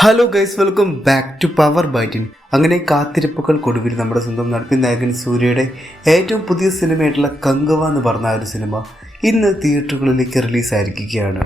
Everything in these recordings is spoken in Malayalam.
Hello guys welcome back to power ബൈറ്റിൻ അങ്ങനെ കാത്തിരിപ്പുകൾക്കൊടുവിൽ നമ്മുടെ സ്വന്തം നടപ്പിൻ നായകൻ സൂര്യയുടെ ഏറ്റവും പുതിയ സിനിമയായിട്ടുള്ള കങ്കവ എന്ന് പറഞ്ഞ ഒരു സിനിമ ഇന്ന് തിയേറ്ററുകളിലേക്ക് റിലീസായിരിക്കുകയാണ്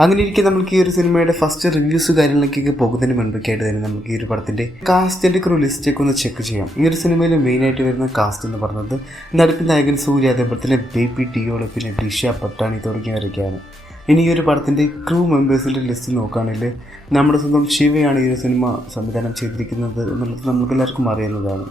അങ്ങനെ ഇരിക്കെ നമുക്ക് ഈ ഒരു സിനിമയുടെ ഫസ്റ്റ് റിവ്യൂസ് കാര്യങ്ങളിലേക്കൊക്കെ പോകുന്നതിന് മുൻപൊക്കെയായിട്ട് തന്നെ നമുക്ക് ഈ ഒരു പടത്തിന്റെ കാസ്റ്റിന്റെ ഒരു ലിസ്റ്റൊക്കെ ഒന്ന് ചെക്ക് ചെയ്യാം. ഈ ഒരു സിനിമയിൽ മെയിനായിട്ട് വരുന്ന കാസ്റ്റ് എന്ന് പറഞ്ഞത് നടപ്പിൻ നായകൻ സൂര്യ അതേപോലെ തന്നെ ബേബി ഡിയോൾ പിന്നെ ഡിഷ പട്ടാണി തുടങ്ങിയവരൊക്കെയാണ്. ഇനി ഈ ഒരു പടത്തിന്റെ ക്രൂ മെമ്പേഴ്സിന്റെ ലിസ്റ്റ് നോക്കുകയാണെങ്കിൽ നമ്മുടെ സ്വന്തം ശിവയാണ് ഈ ഒരു സിനിമ സംവിധാനം ചെയ്തിരിക്കുന്നത് എന്നുള്ളത് നമുക്ക് എല്ലാവർക്കും അറിയുന്നതാണ്.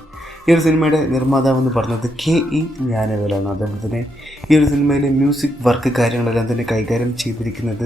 ഈ ഒരു സിനിമയുടെ നിർമ്മാതാവ് എന്ന് പറഞ്ഞത് കെ ഇ ജ്ഞാനവേലാണ്. അതേപോലെ തന്നെ ഈ ഒരു സിനിമയിലെ മ്യൂസിക് വർക്ക് കാര്യങ്ങളെല്ലാം തന്നെ കൈകാര്യം ചെയ്തിരിക്കുന്നത്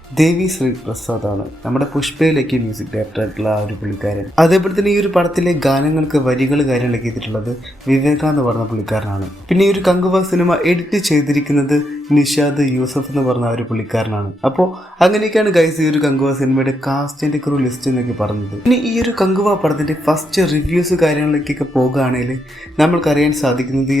ദേവി ശ്രീ പ്രസാദാണ് നമ്മുടെ പുഷ്പയിലേക്ക് മ്യൂസിക് ഡയറക്ടർ ആയിട്ടുള്ള ആ ഒരു പുള്ളിക്കാരൻ. അതേപോലെ തന്നെ ഈ ഒരു പടത്തിലെ ഗാനങ്ങൾക്ക് വരികൾ കാര്യങ്ങളൊക്കെ ചെയ്തിട്ടുള്ളത് വിവേക എന്ന് പറഞ്ഞ പുള്ളിക്കാരനാണ്. പിന്നെ ഈ ഒരു കങ്കുവ സിനിമ എഡിറ്റ് ചെയ്തിരിക്കുന്നത് നിഷാദ് യൂസഫ് എന്ന് പറഞ്ഞ ഒരു പുള്ളിക്കാരനാണ്. അപ്പോൾ അങ്ങനെയൊക്കെയാണ് ഗൈസ് ഈ ഒരു കങ്കുവ സിനിമയുടെ കാസ്റ്റ് ആൻഡ് ക്രൂ ലിസ്റ്റ് എന്നൊക്കെ പറഞ്ഞത്. പിന്നെ ഈ ഒരു കങ്കുവ പടത്തിന്റെ ഫസ്റ്റ് റിവ്യൂസ് കാര്യങ്ങളിലേക്കൊക്കെ പോകുകയാണെങ്കിൽ നമ്മൾക്കറിയാൻ സാധിക്കുന്നത് ഈ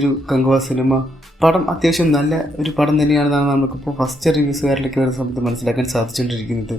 ഒരു കങ്കുവ സിനിമ പടം അത്യാവശ്യം നല്ല ഒരു പടം തന്നെയാണെന്നാണ് നമുക്കിപ്പോൾ ഫസ്റ്റ് റിവ്യൂസുകാരിലേക്ക് വരുന്ന സമയത്ത് മനസ്സിലാക്കാൻ സാധിച്ചുകൊണ്ടിരിക്കുന്നത്.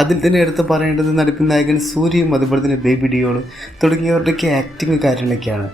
അതിൽ തന്നെ എടുത്ത് പറയേണ്ടത് നടക്കുന്ന നായകൻ സൂര്യയും അതുപോലെ തന്നെ ബേബി ഡിയോൾ തുടങ്ങിയവരുടെയൊക്കെ ആക്ടിങ് കാര്യങ്ങളൊക്കെയാണ്.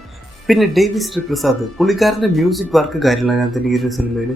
പിന്നെ ഡേവിസ് ശ്രീ പ്രസാദ് പുള്ളിക്കാരന്റെ മ്യൂസിക് വർക്ക് കാര്യങ്ങളെല്ലാം തന്നെ ഈ ഒരു സിനിമയിൽ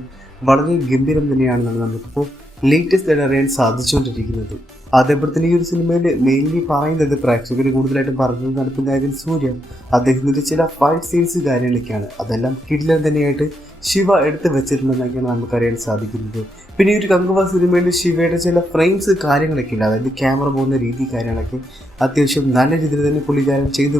വളരെ ഗംഭീരം തന്നെയാണെന്നാണ് നമുക്കിപ്പോൾ ലേറ്റസ്റ്റ് ആയിട്ട് അറിയാൻ സാധിച്ചുകൊണ്ടിരിക്കുന്നത്. അതേപോലെ തന്നെ ഈ ഒരു സിനിമയിൽ മെയിൻലി പറയുന്നത് പ്രേക്ഷകർ കൂടുതലായിട്ടും പറഞ്ഞത് നായകൻ സൂര്യ അദ്ദേഹത്തിന്റെ ചില ഫൈറ്റ് സീൻസ് കാര്യങ്ങളൊക്കെയാണ്. അതെല്ലാം കിടിലൻ തന്നെയായിട്ട് ശിവ എടുത്ത് വെച്ചിട്ടുണ്ടെന്നൊക്കെയാണ് നമുക്കറിയാൻ സാധിക്കുന്നത്. പിന്നെ ഈ ഒരു കങ്കുവ സിനിമയിൽ ശിവയുടെ ചില ഫ്രെയിംസ് കാര്യങ്ങളൊക്കെ ഉണ്ട്. അതായത് ക്യാമറ പോകുന്ന രീതി കാര്യങ്ങളൊക്കെ അത്യാവശ്യം നല്ല രീതിയിൽ തന്നെ പുള്ളിക്കാരൻ ചെയ്തു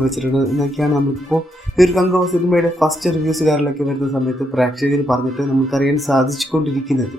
വെച്ചിട്ടുണ്ട് എന്നൊക്കെയാണ് നമുക്കിപ്പോൾ ഈ ഒരു കങ്കുവ സിനിമയുടെ ഫസ്റ്റ് റിവ്യൂസ് കാര്യങ്ങളൊക്കെ വരുന്ന സമയത്ത് പ്രേക്ഷകർ പറഞ്ഞിട്ട് നമുക്കറിയാൻ സാധിച്ചുകൊണ്ടിരിക്കുന്നത്.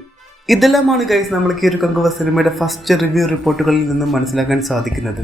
ഇതെല്ലാമാണ് ഗൈസ് നമ്മൾക്ക് ഈ ഒരു കങ്കുവ സിനിമയുടെ ഫസ്റ്റ് റിവ്യൂ റിപ്പോർട്ടുകളിൽ നിന്നും മനസ്സിലാക്കാൻ സാധിക്കുന്നത്.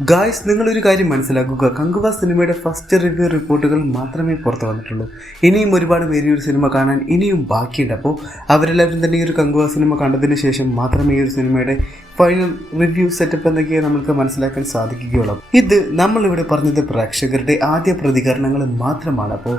ഗായ്സ് നിങ്ങളൊരു കാര്യം മനസ്സിലാക്കുക. കങ്കുവ സിനിമയുടെ ഫസ്റ്റ് റിവ്യൂ റിപ്പോർട്ടുകൾ മാത്രമേ പുറത്തു വന്നിട്ടുള്ളൂ. ഇനിയും ഒരുപാട് പേര് ഈ ഒരു സിനിമ കാണാൻ ഇനിയും ബാക്കിയുണ്ട്. അപ്പോൾ അവരെല്ലാവരും തന്നെ ഈ ഒരു കങ്കുവ സിനിമ കണ്ടതിന് ശേഷം മാത്രമേ ഈ ഒരു സിനിമയുടെ ഫൈനൽ റിവ്യൂ സെറ്റപ്പ് എന്നൊക്കെ നമുക്ക് മനസ്സിലാക്കാൻ സാധിക്കുകയുള്ളൂ. ഇത് നമ്മളിവിടെ പറഞ്ഞത് പ്രേക്ഷകരുടെ ആദ്യ പ്രതികരണങ്ങൾ മാത്രമാണ്. അപ്പോൾ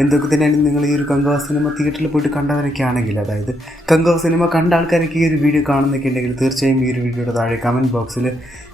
എന്തൊക്കെ തന്നെയാണ് നിങ്ങൾ ഈ ഒരു കങ്കുവ സിനിമ തിയേറ്ററിൽ പോയിട്ട് കണ്ടവരൊക്കെ ആണെങ്കിൽ അതായത് കങ്കുവ സിനിമ കണ്ട ആൾക്കാരൊക്കെ ഈ ഒരു വീഡിയോ കാണുന്നൊക്കെ ഉണ്ടെങ്കിൽ തീർച്ചയായും ഈ ഒരു വീഡിയോയുടെ താഴെ കമന്റ് ബോക്സിൽ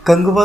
കങ്കുവ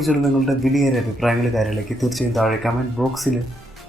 സിനിമയെക്കുറിച്ചുള്ള നിങ്ങളുടെ വിലയേറെ അഭിപ്രായങ്ങൾ കാര്യങ്ങളിലേക്ക് തീർച്ചയായും താഴെ കമന്റ് ബോക്സിൽ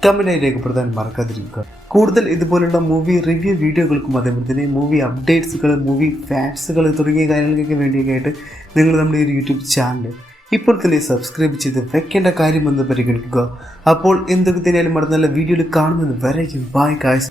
കമന്റായി രേഖപ്പെടുത്താൻ മറക്കാതിരിക്കുക. കൂടുതൽ ഇതുപോലുള്ള മൂവി റിവ്യൂ വീഡിയോകൾക്കും അതേപോലെ തന്നെ മൂവി അപ്ഡേറ്റ്സുകൾ മൂവി ഫാക്ട്സുകൾ തുടങ്ങിയ കാര്യങ്ങൾക്കൊക്കെ വേണ്ടിയൊക്കെ ആയിട്ട് നിങ്ങൾ നമ്മുടെ ഒരു യൂട്യൂബ് ചാനൽ ഇപ്പോൾ തന്നെ സബ്സ്ക്രൈബ് ചെയ്ത് വെക്കേണ്ട കാര്യമെന്ന് പരിഗണിക്കുക. അപ്പോൾ എന്തൊക്കെ തന്നെയാലും അടുത്ത വീഡിയോയിൽ കാണുമെന്ന് വരയ്ക്കും. ബൈ കായ്സ്